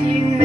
ที่ไหน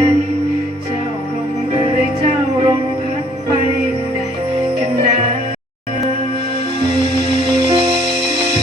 เจ้าลมเอ่ยเจ้าลมพัดไปในขณะ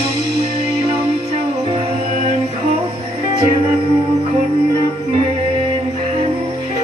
ลมเอ่ยลมเจ้าผ่านพบเจอผู้คนนับหมื่นพัน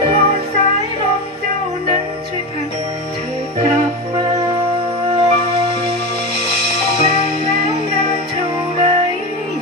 โอ้สายลมเจ้านั้นช่วยพัดเธอกลับมาแล้วนานเท่าไร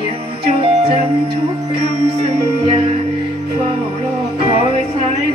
ยังจดจำทุกคำสัญญา Whoa, Lord, call his.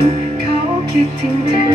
งเขาคิดถึงเธอ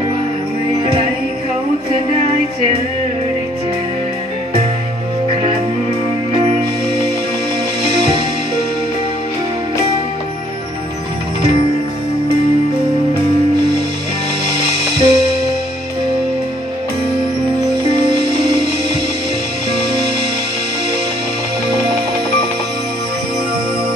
ว่าเมื่อไรเขาจะได้เจอ